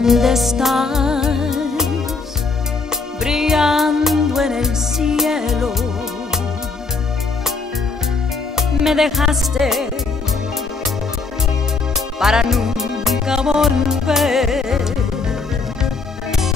¿Dónde estás? Brillando en el cielo. Me dejaste para nunca volver.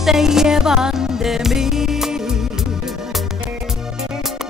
Te llevan de mí.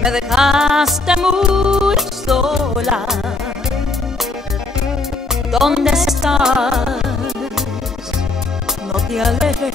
Me dejaste muy sola. ¿Dónde estás? No te alejes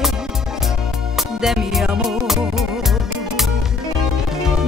de mi amor.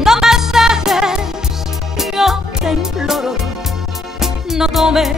No me dejes, yo te imploro, no tomes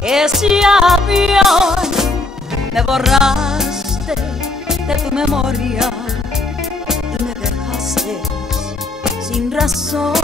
ese avión. Me borraste de tu memoria y me dejaste sin razón.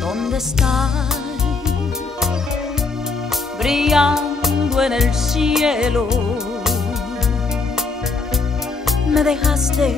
¿Dónde estás? En el cielo me dejaste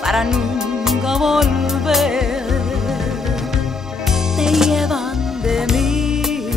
para nunca volver. Te llevan de mí,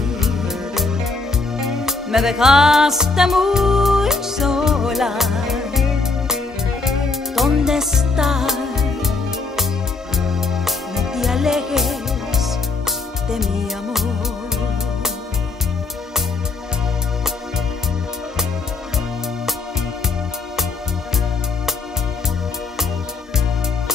me dejaste muy sola. ¿Dónde estás?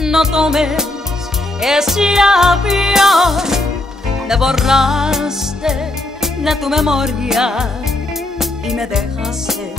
No tomes ese avión. Me borraste de tu memoria y me dejaste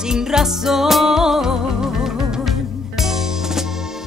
sin razón.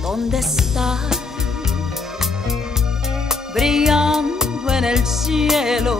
¿Dónde estás? Brillando en el cielo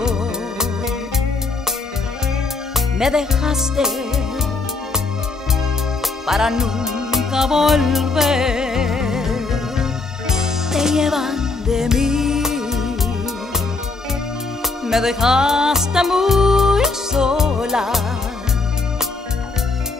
me dejaste para nunca volver. Te llevan de mí, me dejaste muy sola.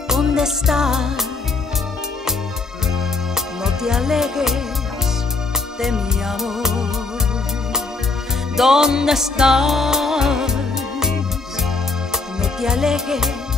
¿Dónde estás? No te alejes de mi amor. ¿Dónde estás? no te alejes